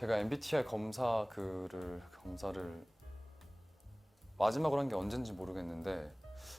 제가 MBTI 검사 그를 검사를 마지막으로 한 게 언젠지 모르겠는데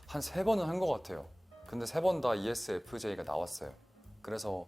한 세 번은 한 것 같아요. 근데 세 번 다 ESFJ가 나왔어요. 그래서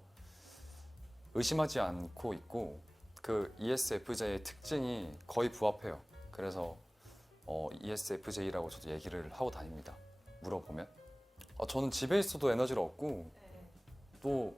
의심하지 않고 있고 그 ESFJ의 특징이 거의 부합해요. 그래서 어, ESFJ라고 저도 얘기를 하고 다닙니다. 물어보면 어, 저는 집에 있어도 에너지를 얻고 또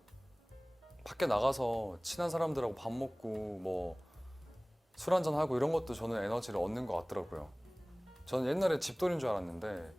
밖에 나가서 친한 사람들하고 밥 먹고 뭐 술 한잔 하고 이런 것도 저는 에너지를 얻는 것 같더라고요. 저는 옛날에 집돌이인 줄 알았는데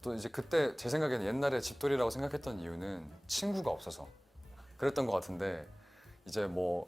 또 이제 그때 제 생각에는 옛날에 집돌이라고 생각했던 이유는 친구가 없어서 그랬던 것 같은데 이제 뭐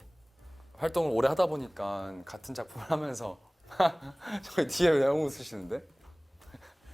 활동을 오래 하다 보니까 같은 작품을 하면서 저기 뒤에 왜 웃으시는데?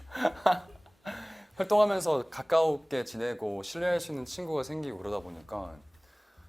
활동하면서 가까우게 지내고 신뢰할 수 있는 친구가 생기고 그러다 보니까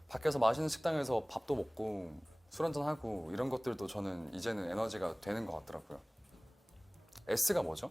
밖에서 맛있는 식당에서 밥도 먹고 술 한잔 하고 이런 것들도 저는 이제는 에너지가 되는 것 같더라고요. S가 뭐죠?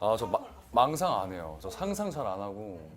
아저 망상 안 해요. 저 상상 잘 안 하고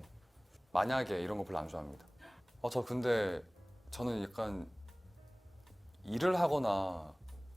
만약에 이런 거 별로 안 좋아합니다. 아저 근데 저는 약간 일을 하거나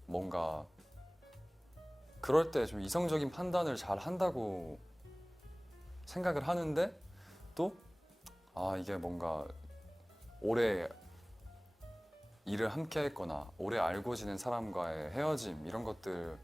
뭔가 그럴 때 좀 이성적인 판단을 잘 한다고 생각을 하는데 또 아 이게 뭔가 오래 일을 함께 했거나 오래 알고 지낸 사람과의 헤어짐 이런 것들에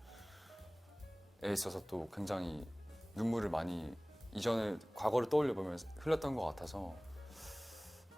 있어서 또 굉장히 눈물을 많이 이전에 과거를 떠올려 보면 흘렸던 것 같아서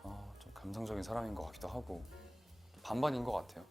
아, 좀 감성적인 사람인 것 같기도 하고 반반인 것 같아요.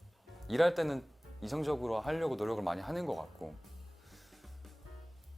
일할 때는 이성적으로 하려고 노력을 많이 하는 것 같고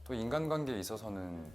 또 인간관계에 있어서는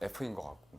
F인 것 같고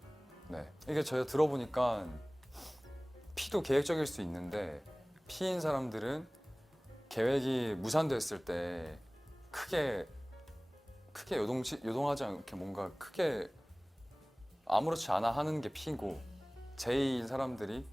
네 이게 제가 들어보니까 P도 계획적일 수 있는데 P인 사람들은 계획이 무산됐을 때 크게 크게 요동치, 요동하지 않게 뭔가 크게 아무렇지 않아 하는 게 P고 J인 사람들이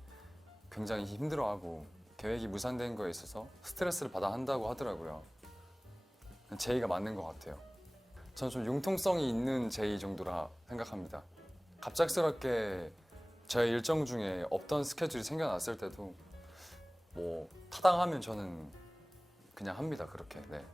굉장히 힘들어하고 계획이 무산된 거에 있어서 스트레스를 받아 한다고 하더라고요. J가 맞는 것 같아요. 저는 좀 융통성이 있는 J 정도라 생각합니다. 갑작스럽게 제 일정 중에 없던 스케줄이 생겨났을 때도 뭐 타당하면 저는 그냥 합니다. 그렇게. 네.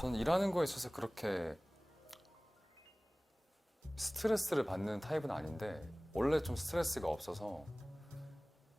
저는 일하는 거에 있어서 그렇게 스트레스를 받는 타입은 아닌데 원래 좀 스트레스가 없어서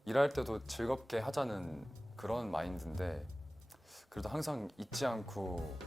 일할 때도 즐겁게 하자는 그런 마인드인데 그래도 항상 잊지 않고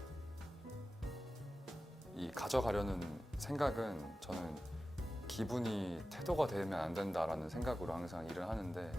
이 가져가려는 생각은 저는 기분이 태도가 되면 안 된다라는 생각으로 항상 일을 하는데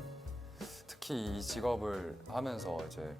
특히 이 직업을 하면서 이제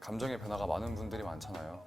감정의 변화가 많은 분들이 많잖아요.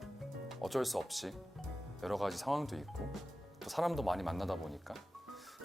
어쩔 수 없이 여러 가지 상황도 있고 또 사람도 많이 만나다 보니까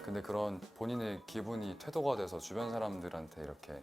근데 그런 본인의 기분이 태도가 돼서 주변 사람들한테 이렇게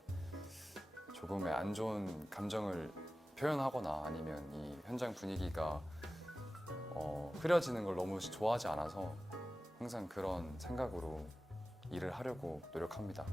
조금의 안 좋은 감정을 표현하거나 아니면 이 현장 분위기가 어, 흐려지는 걸 너무 좋아하지 않아서 항상 그런 생각으로 일을 하려고 노력합니다.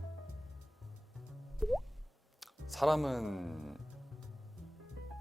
사람은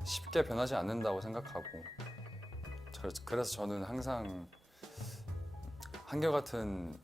쉽게 변하지 않는다고 생각하고 저- 그래서 저는 항상 한결같은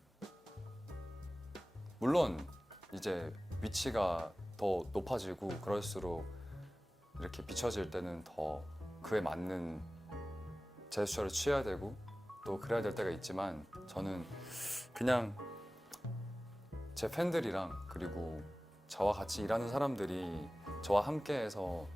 물론 이제 위치가 더 높아지고 그럴수록 이렇게 비춰질 때는 더 그에 맞는 제스처를 취해야 되고 또 그래야 될 때가 있지만 저는 그냥 제 팬들이랑 그리고 저와 같이 일하는 사람들이 저와 함께해서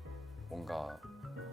뭔가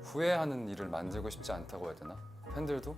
후회하는 일을 만들고 싶지 않다고 해야 되나? 팬들도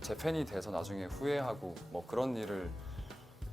제 팬이 돼서 나중에 후회하고 뭐 그런 일을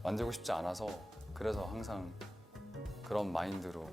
만들고 싶지 않아서 그래서 항상 그런 마인드로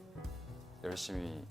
열심히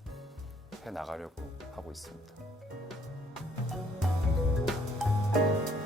해 나가려고 하고 있습니다. you